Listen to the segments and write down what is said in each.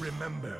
Remember.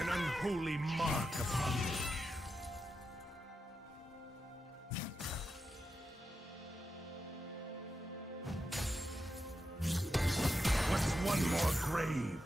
An unholy mark upon grave?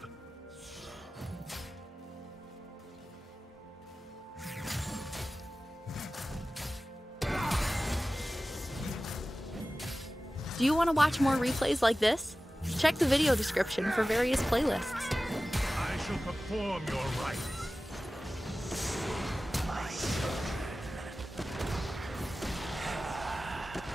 Do you want to watch more replays like this? Check the video description for various playlists.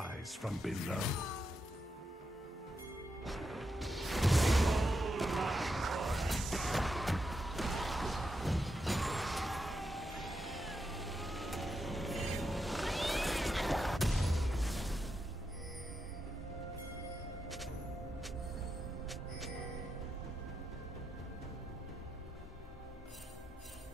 Allies from below.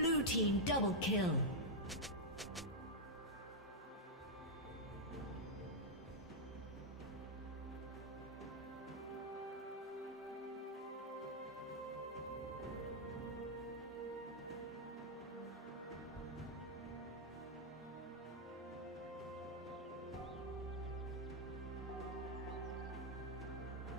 Blue team double kill.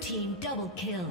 Team double kill.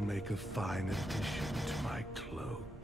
You'll make a fine addition to my cloak.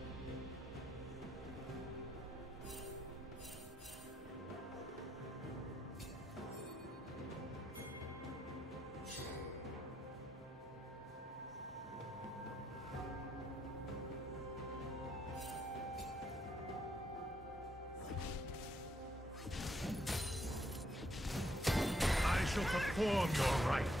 Perform your rites.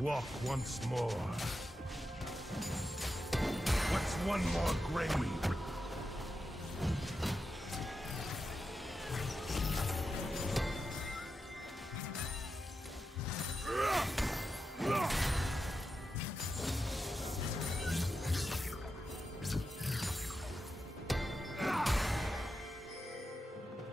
Walk once more. What's one more grave?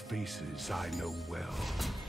Faces I know well.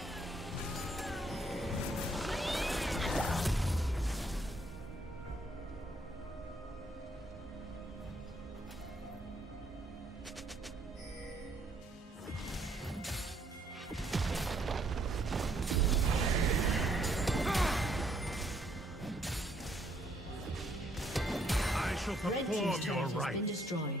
Perform Team's your turret has been rites. destroyed.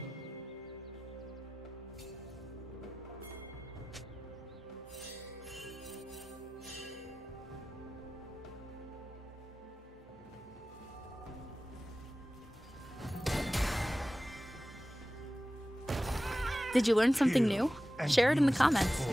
Did you learn something new? Share it in the use comments.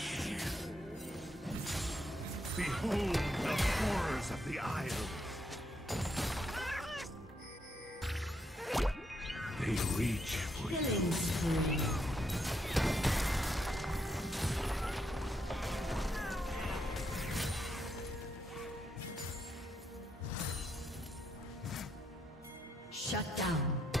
Shut down. The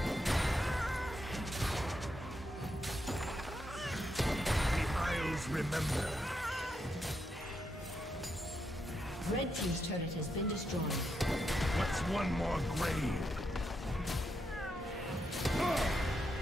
Isles remember. Red Team's turret has been destroyed. What's one more grave?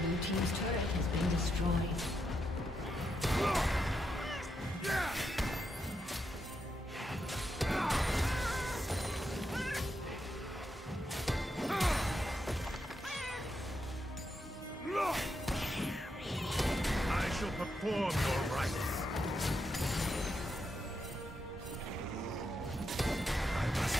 Blue Team's turret has been destroyed.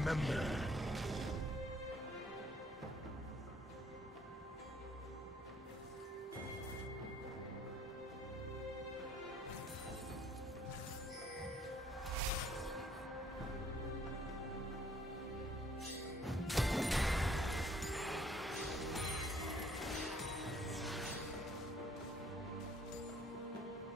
Remember.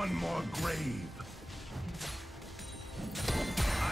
One more grave?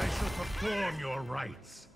I shall perform your rites.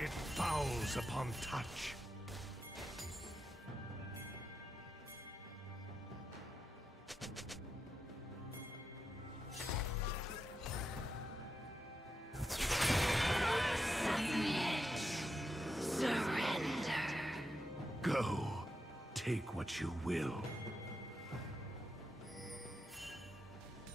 It fouls upon touch.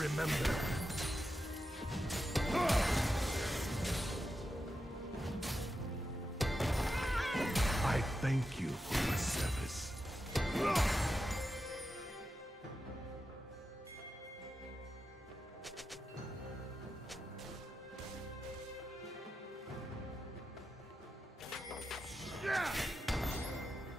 Remember. I thank you for your service.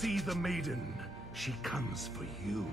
See the maiden. She comes for you.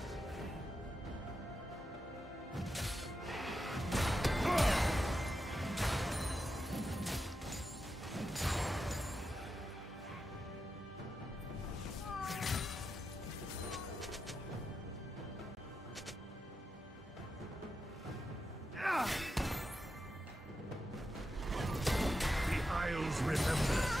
Isles remember.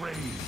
One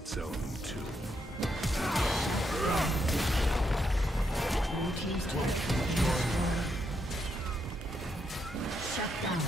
Its own destroyed. Shut down.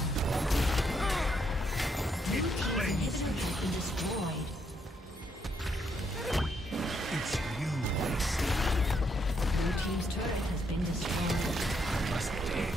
It claims been destroyed. it's you. Blue team's turret has been destroyed. I must dig.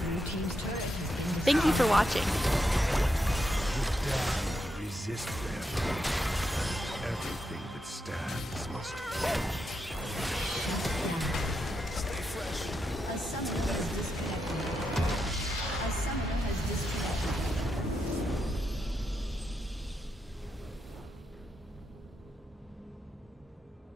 Blue team's turret has been destroyed. Thank you for watching.